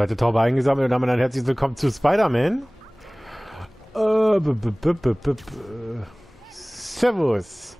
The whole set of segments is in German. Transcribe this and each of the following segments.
zweite Taube eingesammelt und damit ein herzliches Willkommen zu Spider-Man. Äh, Servus.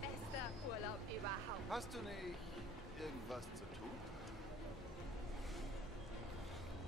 Bester Urlaub überhaupt. Hast du nicht irgendwas zu tun?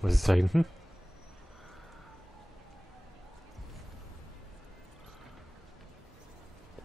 Was ist da hinten?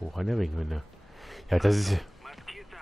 Oh, eine Ringwinde. Ja, das ist... Maskierte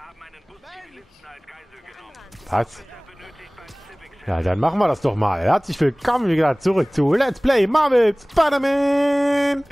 Ja, dann machen wir das doch mal. Herzlich willkommen, wie gesagt, zurück zu Let's Play Marvel Spider-Man.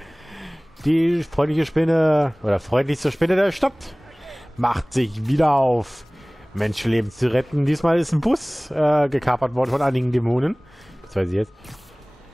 Die freundliche Spinne, oder freundlichste Spinne der Stadt, macht sich wieder auf, Menschenleben zu retten. Diesmal ist ein Bus äh, gekapert worden von einigen Dämonen. Das weiß ich jetzt.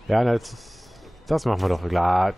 Ja, das, das machen wir doch glatt.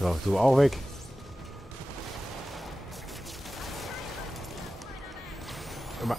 So, du auch weg. Immer.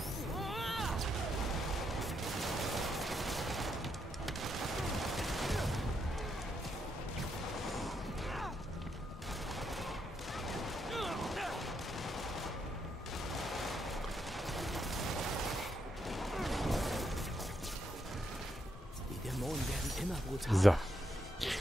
Die Dämonen werden immer brutaler. So,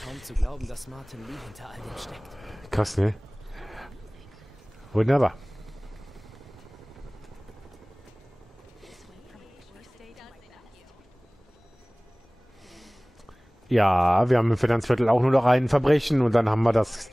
Kaum zu glauben, dass Martin Lee hinter all. Krass, ne? Wunderbar. Ja, wir haben im Finanzviertel auch nur noch ein Verbrechen und dann haben wir das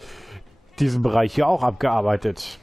diesen Bereich hier auch abgearbeitet.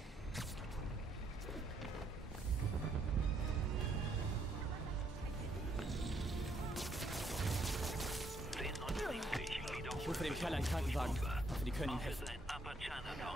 Ich rufe dem Kerl einen Krankenwagen. Hoffe, die können ihm helfen. ein Upper Chinatown benötigt. Aber überlass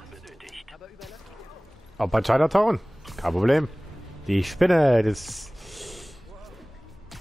Auch bei Chinatown. Kein Problem. Die Spinne des...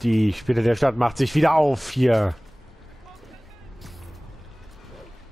Die Spinne der Stadt macht sich wieder auf hier.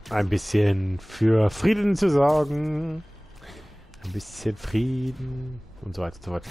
Ein bisschen für Frieden zu sorgen. Ein bisschen Frieden. Und so weiter und so fort.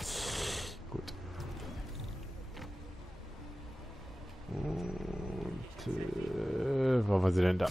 Gut. Und... Äh, wo war sie denn da?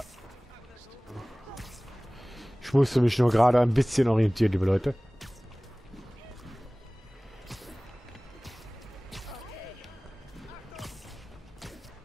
Ich musste mich nur gerade ein bisschen orientieren, liebe Leute.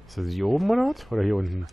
Ist das hier oben oder was? Oder hier unten?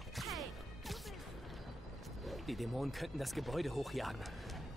Die Dämonen könnten das Gebäude hochjagen.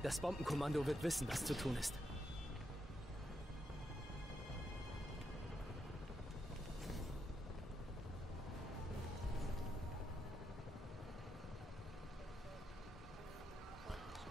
Das Bombenkommando wird wissen, was zu tun ist.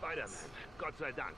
Spider-Man, Gott sei Dank.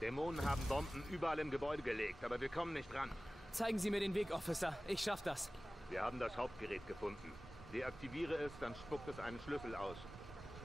Dämonen haben Bomben überall im Gebäude gelegt, aber wir kommen nicht ran. Zeigen Sie mir den Weg, Officer. Ich schaff das. Wir haben das Hauptgerät gefunden. Deaktiviere es, dann spuckt es einen Schlüssel aus.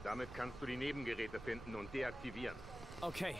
Damit kannst du die Nebengeräte finden und deaktivieren. Okay.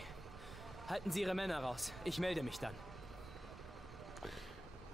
Halten Sie Ihre Männer raus. Ich melde mich dann.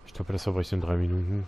Ich glaube, das Verbrechen in drei Minuten.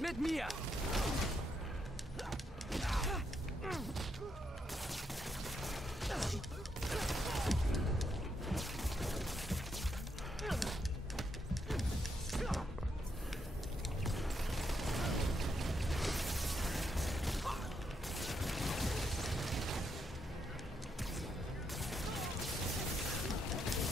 Mit mir!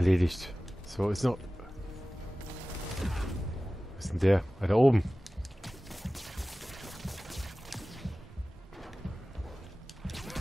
Erledigt. So, ist noch... Wo ist denn der? Ah, da oben.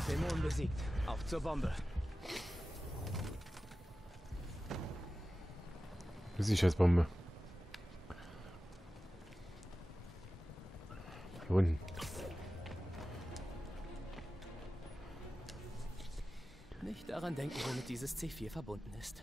Dämonen besiegt. Auf zur Bombe. Das ist die Scheißbombe. Hier unten. Nicht daran denken, womit dieses C4 verbunden ist.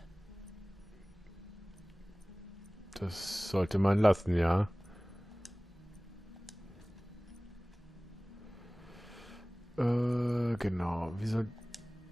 Das sollte man lassen, ja. Äh, genau. Wie soll...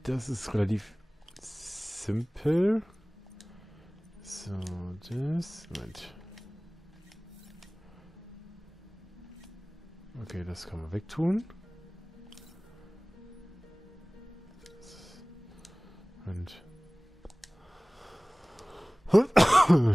Das ist relativ simpel. So, das... Moment. Okay, das kann man wegtun. Und...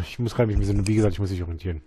Ich muss gerade mich, wie gesagt, ich muss mich orientieren.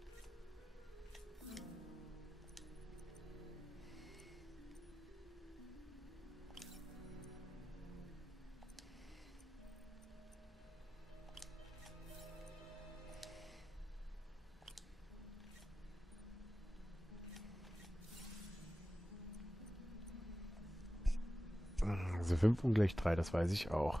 Also 5 und gleich 3, das weiß ich auch.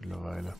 Mittlerweile.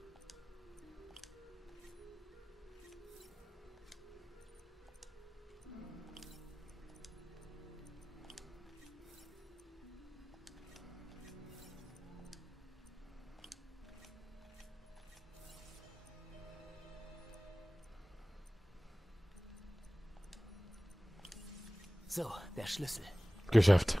So, der Schlüssel. Geschafft.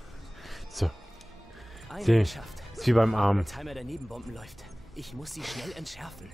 So, Seh. geschafft. ist wie beim Arm. Der Timer der Nebenbomben läuft. Ich muss sie schnell entschärfen.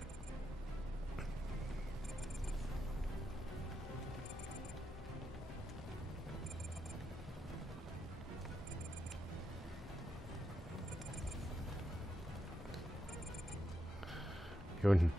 Hier unten.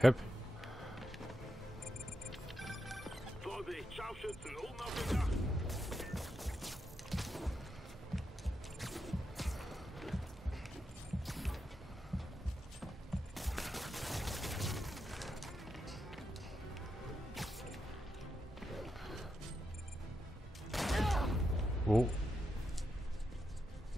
Hep.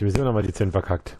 Die Mission haben wir die 10 verkackt.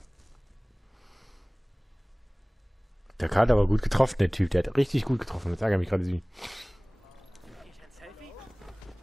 Der hat aber gut getroffen, der Typ. Der hat richtig gut getroffen. Das ärgert mich gerade sie.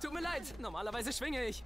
Tut mir leid, normalerweise schwinge ich.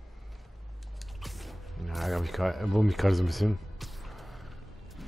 Ja, ärgert mich gerade, wo mich gerade so ein bisschen.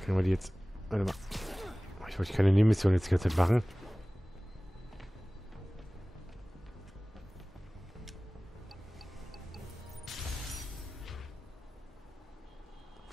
Können wir die jetzt. Warte mal. Ich wollte keine Nebenmission jetzt die ganze Zeit machen.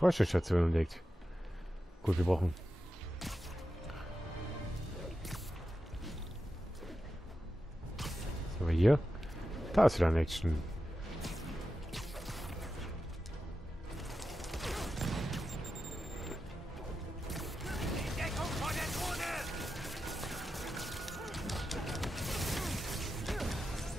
Forschungsstation liegt. Gut, wir brauchen. Was haben wir hier? Da ist wieder ein Action.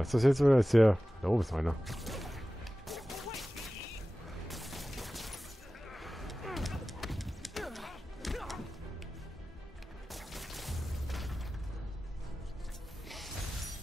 Was ist das jetzt oder ist der. Da oben ist einer.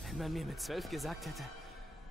Wenn man mir mit zwölf gesagt hätte,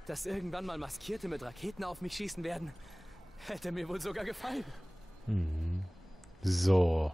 dass irgendwann mal Maskierte mit Raketen auf mich schießen werden, hätte mir wohl sogar gefallen. So.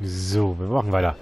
So, wir machen weiter.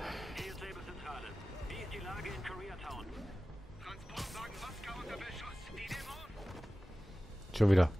Schon wieder.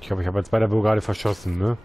Ich glaube, ich habe jetzt bei der Bürger gerade verschossen, ne?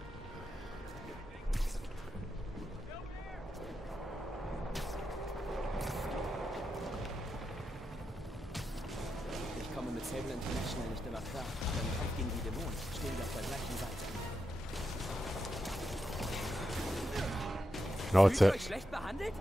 Ihr euch schlecht behandelt?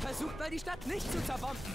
Versucht mal die Stadt nicht zu zerbomben.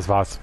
Das war's.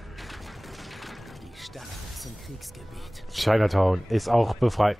Die Stadt zum Kriegsgebiet. Chinatown ist auch befreit.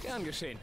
Gern geschehen.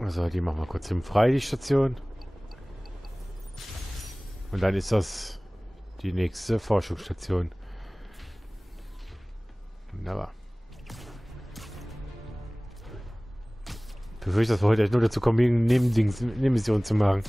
Also, die machen wir kurz eben frei, die Station. Und dann ist das die nächste Forschungsstation. Wunderbar. Befürchte, dass wir heute echt nur dazu kommen, Nebendings, Nebenmissionen zu machen.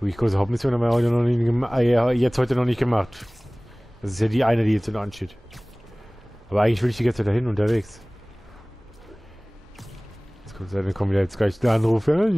Ich große Hauptmission haben wir heute noch nicht äh, jetzt heute noch nicht gemacht. Das ist ja die eine, die jetzt noch ansteht. Aber eigentlich will ich die ganze Zeit dahin unterwegs. Jetzt kommt dann kommen wieder jetzt gleich der Anruf. Moment,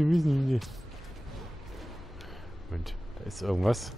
da ist irgendwas.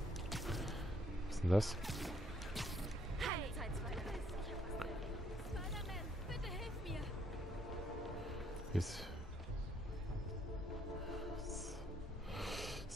Was ist denn das? Hey,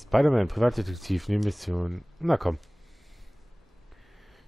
Spider-Man, Privatdetektiv, eine Mission. Na komm.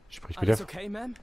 Sprich mit Alles okay, Ma'am?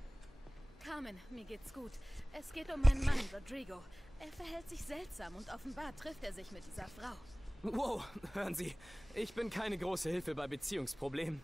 Carmen, mir geht's gut. Es geht um meinen Mann, Rodrigo. Er verhält sich seltsam und offenbar trifft er sich mit dieser Frau. Wow, hören Sie. Ich bin keine große Hilfe bei Beziehungsproblemen.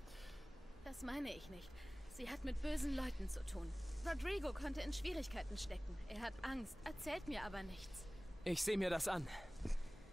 Das meine ich nicht. Sie hat mit bösen Leuten zu tun. Rodrigo konnte in Schwierigkeiten stecken. Er hat Angst, erzählt mir aber nichts. Ich sehe mir das an.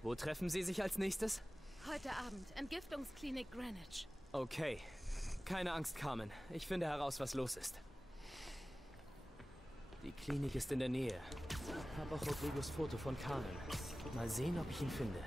Wo treffen Sie sich als nächstes? Heute Abend, Entgiftungsklinik Greenwich. Okay. Keine Angst, Carmen. Ich finde heraus, was los ist. Die Klinik ist in der Nähe. Hab auch Rodrigos Foto von Carmen. Mal sehen, ob ich ihn finde.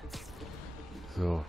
So.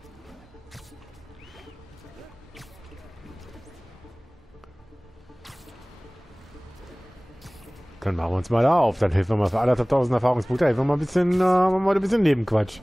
Dann machen wir uns mal da auf. Dann helfen wir mal für anderthalbtausend Erfahrungspunkte. Helfen wir mal ein bisschen, äh, mal ein bisschen Nebenquatsch.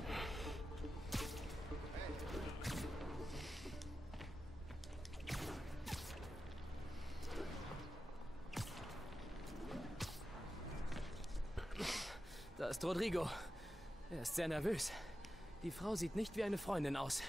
Rodrigo. Er ist sehr nervös. Die Frau sieht nicht wie eine Freundin aus.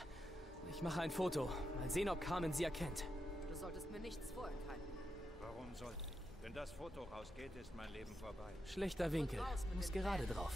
Ich mache ein Foto. Mal sehen, ob Carmen sie erkennt. Du solltest mir nichts vorenthalten. Warum sollte ich? Wenn das Foto rausgeht, ist mein Leben vorbei. Schlechter Winkel. Muss gerade drauf.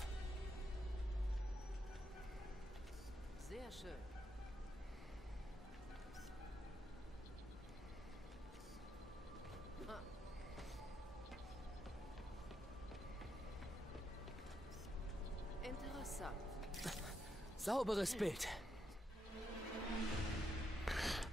Sehr schön. Sauberes Bild.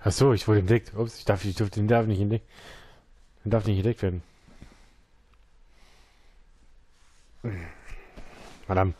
Ach so, ich wurde entdeckt. Ups, ich darf, ich durfte, den darf nicht entdeckt. Den darf nicht entdeckt werden. Madame.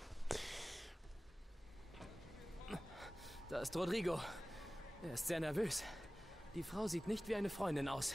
Da ist Rodrigo. Er ist sehr nervös. Die Frau sieht nicht wie eine Freundin aus.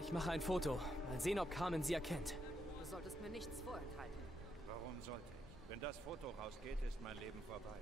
Ich mache ein Foto. Mal sehen, ob Carmen sie erkennt. Du solltest mir nichts vorenthalten. Warum sollte ich? Wenn das Foto rausgeht, ist mein Leben vorbei.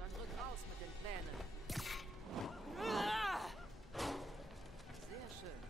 Dann rück raus mit den Plänen. Sehr schön.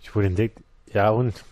Ich wurde entdeckt. Ja, und?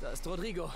Da ist Rodrigo.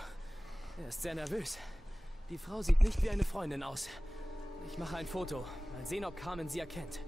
Er ist sehr nervös. Die Frau sieht nicht wie eine Freundin aus. Ich mache ein Foto. Mal sehen, ob Carmen sie erkennt.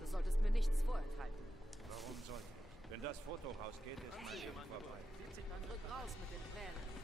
Du solltest mir nichts vorenthalten. Warum ich? Wenn das Foto rausgeht, ist mein Leben vorbei. Dann rück raus mit den Plänen.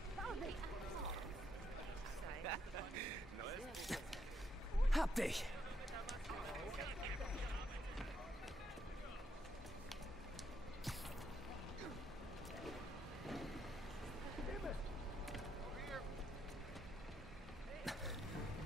Hab dich!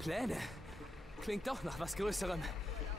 Pläne? Klingt doch nach was Größerem.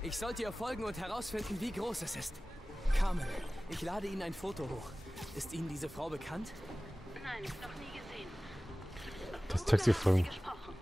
Ich sollte ihr folgen und herausfinden, wie groß es ist. Carmen, ich lade Ihnen ein Foto hoch. Ist Ihnen diese Frau bekannt? Nein, noch nie gesehen. Das Taxi folgen. Gesprochen.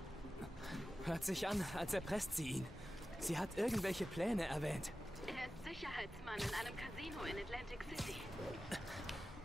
Hört sich an, als erpresst sie ihn. Sie hat irgendwelche Pläne erwähnt. Er ist Sicherheitsmann in einem Casino in Atlantic City.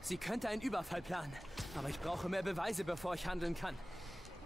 Sie könnte einen Überfall planen. Aber ich brauche mehr Beweise, bevor ich handeln kann.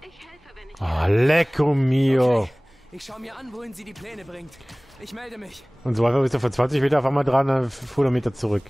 Ich helfe, wenn ich Ah, lecco mio. Okay, ich schaue mir an, wohin sie die Pläne bringt. Ich melde mich. Und so einfach ist er von 20 Meter auf einmal dran, dann 500 Meter zurück.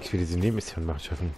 Ich will diese Nebenmission machen, schaffen.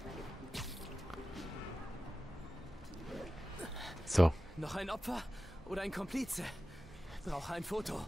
So. Noch ein Opfer oder ein Komplize? Brauche ein Foto.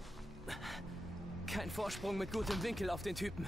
Kein Vorsprung mit gutem Winkel auf den Typen.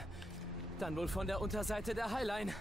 Dann wohl von der Unterseite der Highline.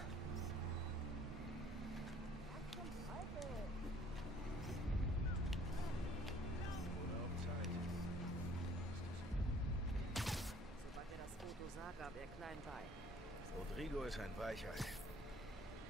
Sobald er das Foto sah, gab er klein bei. Rodrigo ist ein Weichei.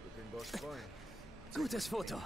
Wird den Boss freuen. Gutes Foto.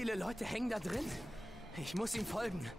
Viele Leute hängen da drin? Ich muss ihm folgen.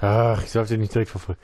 Ach, ich darf den nicht direkt verfolgen.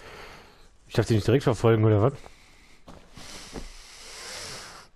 Ich darf den nicht direkt verfolgen, oder was?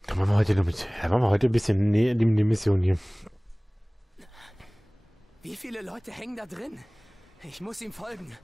Dann machen wir heute noch mit. Ja, machen wir heute ein bisschen näher die, die Mission hier. Wie viele Leute hängen da drin? Ich muss ihm folgen.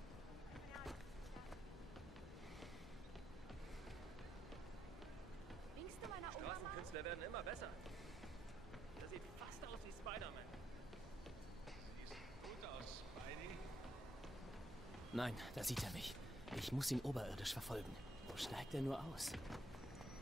Nein, da sieht er mich. Ich muss ihn oberirdisch verfolgen. Wo steigt er nur aus?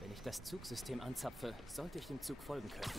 Wenn ich das Zugsystem anzapfe, sollte ich dem Zug folgen können.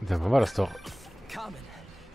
Dann machen wir das doch. Carmen,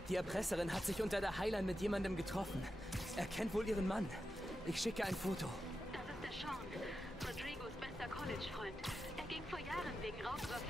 die Erpresserin hat sich unter der Highline mit jemandem getroffen. Er kennt wohl ihren Mann. Ich schicke ein Foto. Das ist der Sean, Rodrigos bester College-Freund. Er ging vor Jahren wegen Raubüberfalls.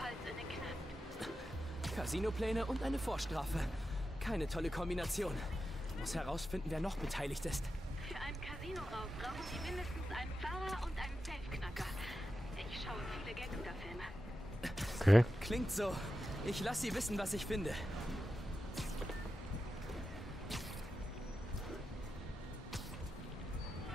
Casinopläne und eine Vorstrafe. Keine tolle Kombination. Muss herausfinden, wer noch beteiligt ist. Für einen Casino-Raub brauchen sie mindestens einen Fahrer und einen Safeknacker. viele Gangsterfilme. Okay. Klingt so. Ich lass sie wissen, was ich finde.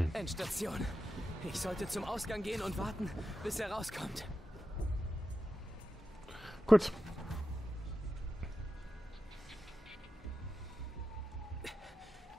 Okay. Endstation. Ich sollte zum Ausgang gehen und warten, bis er rauskommt. Gut.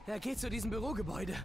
Er geht zu diesem Bürogebäude.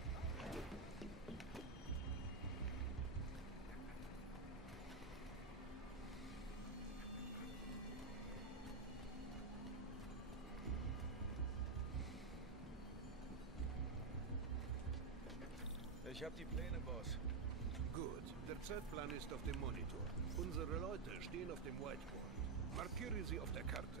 Zeitplan ist auf dem Monitor. Unsere Leute stehen auf dem Whiteboard. Markiere sie auf der Karte.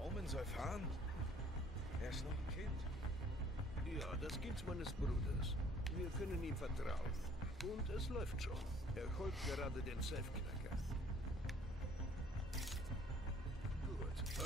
Roman soll fahren? Er ist noch ein Kind. Ja, das Kind meines Bruders. Wir können ihm vertrauen. Und es läuft schon. Er holt gerade den Safeknacker.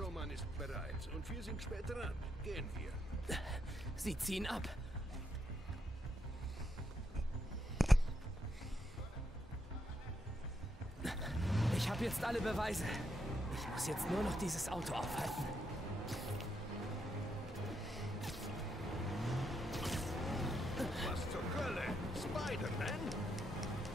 Roman ist bereit und wir sind spät dran. Gehen wir. Sie ziehen ab. Ich habe jetzt alle Beweise. Ich muss jetzt nur noch dieses Auto aufhalten.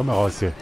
Komm mal raus hier.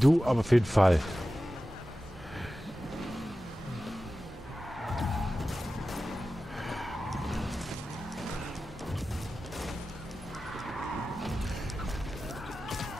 Du aber auf jeden Fall.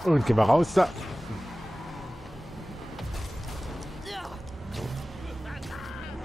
Und geh mal raus da.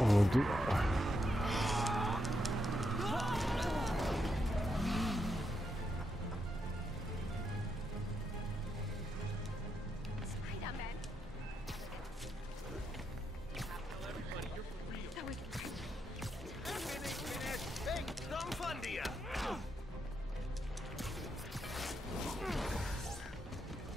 Oh, du.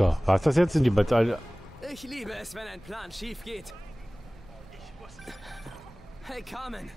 So, war's das jetzt? Sind die bald alle. Ich liebe es, wenn ein Plan schief geht. Hey Carmen,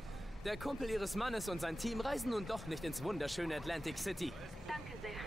der Kumpel ihres Mannes und sein Team reisen nun doch nicht ins wunderschöne Atlantic City. Danke sehr.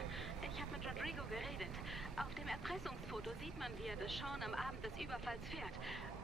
Ich habe mit Rodrigo geredet. Auf dem Erpressungsfoto sieht man, wie er Deshaun am Abend des Überfalls fährt.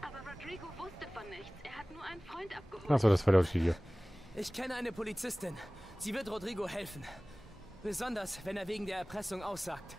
Aber Rodrigo wusste von nichts. Er hat nur einen Freund abgeholt. Achso, das war der Video. Ich kenne eine Polizistin. Sie wird Rodrigo helfen. Besonders, wenn er wegen der Erpressung aussagt.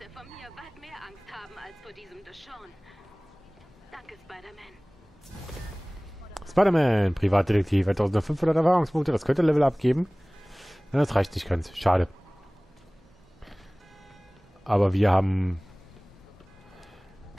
Er von mir weit mehr Angst haben als vor diesem Deshaun. Danke, Spider-Man. Spider-Man, Privatdetektiv, 1500 Erfahrungspunkte, das könnte Level abgeben. Das reicht nicht ganz, schade. Aber wir haben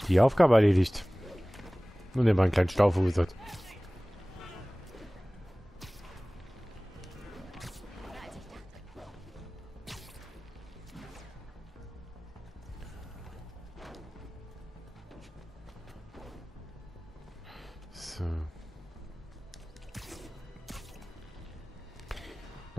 die Aufgabe erledigt. Nehmen wir einen kleinen Stau verursacht.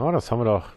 Na, das haben wir doch.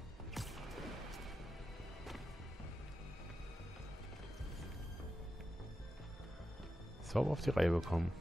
Sauber auf die Reihe bekommen.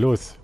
Los?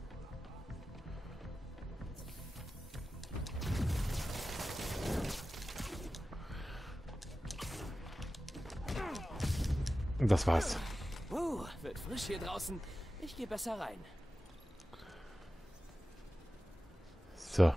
Und das war's. Uh, wird frisch hier draußen. Ich gehe besser rein. So.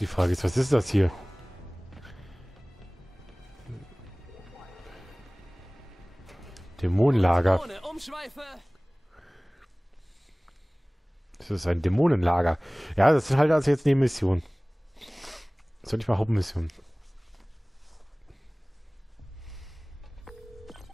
Die Frage ist, was ist das hier? Dämonenlager. Ohne Umschweife. Das ist ein Dämonenlager. Ja, das sind halt also jetzt eine Mission. Das ist nicht mal Hauptmission.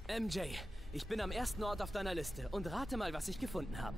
MJ, ich bin am ersten Ort auf deiner Liste und rate mal, was ich gefunden habe.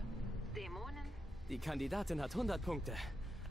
Dämonen? Die Kandidatin hat 100 Punkte.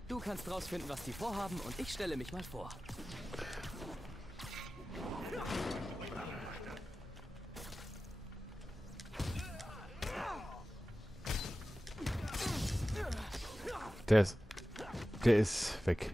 Du kannst rausfinden, was die vorhaben und ich stelle mich mal vor. Der ist. Der ist weg.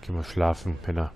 Geh schlafen, Penner.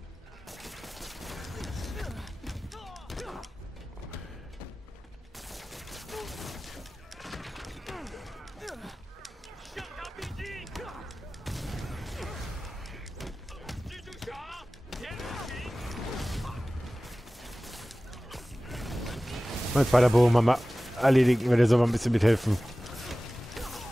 Zweiter Bogen mal erledigen, wenn der soll mal ein bisschen mithelfen.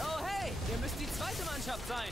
Oh hey, ihr müsst die zweite Mannschaft sein.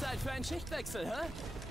Zeit für einen Schichtwechsel, hä?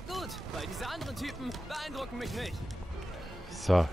Gut, weil diese anderen Typen beeindrucken mich nicht. So.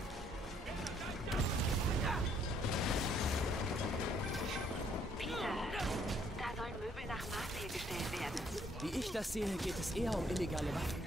Das sehe, geht es eher um illegale Waffen.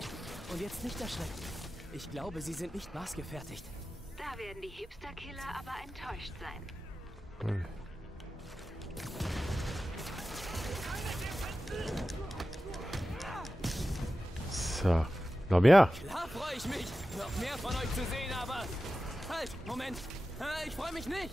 Und jetzt nicht erschrecken. Ich glaube, sie sind nicht maßgefertigt. Da werden die Hipster-Killer aber enttäuscht sein. So. Noch mehr? Klar freue ich mich, noch mehr von euch zu sehen, aber... Halt, Moment. Äh, Ich freue mich nicht.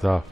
So.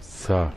So.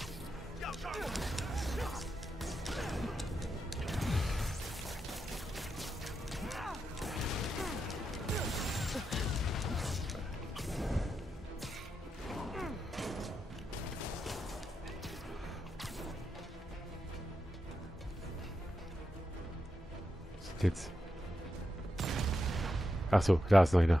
Ach so, da ist noch einer.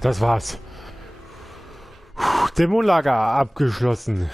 Das war's. Dämonlager abgeschlossen.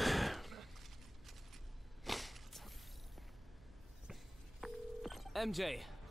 MJ,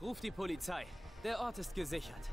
ruf die Polizei. Der Ort ist gesichert.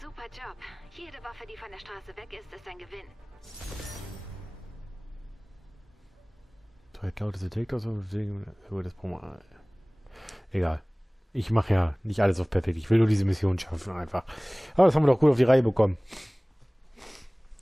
Super Job. Jede Waffe, die von der Straße weg ist, ist ein Gewinn. Drei und deswegen über das Promo. Egal. Ich mache ja nicht alles auf perfekt. Ich will nur diese Mission schaffen einfach. Aber das haben wir doch gut auf die Reihe bekommen.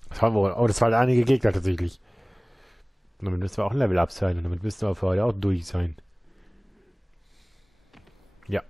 Das haben wir, oh, das waren einige Gegner tatsächlich. Und damit müssten wir auch ein Level up sein. Und damit müssten wir für heute auch durch sein. Ja.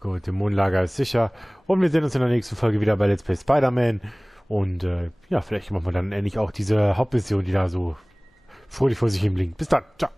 Gut, Dämonenlager ist sicher. Und wir sehen uns in der nächsten Folge wieder bei Let's Play Spider-Man. Und äh, ja, vielleicht machen wir dann endlich auch diese Hauptmission, die da so fröhlich vor sich hin blinkt. Bis dann. Ciao.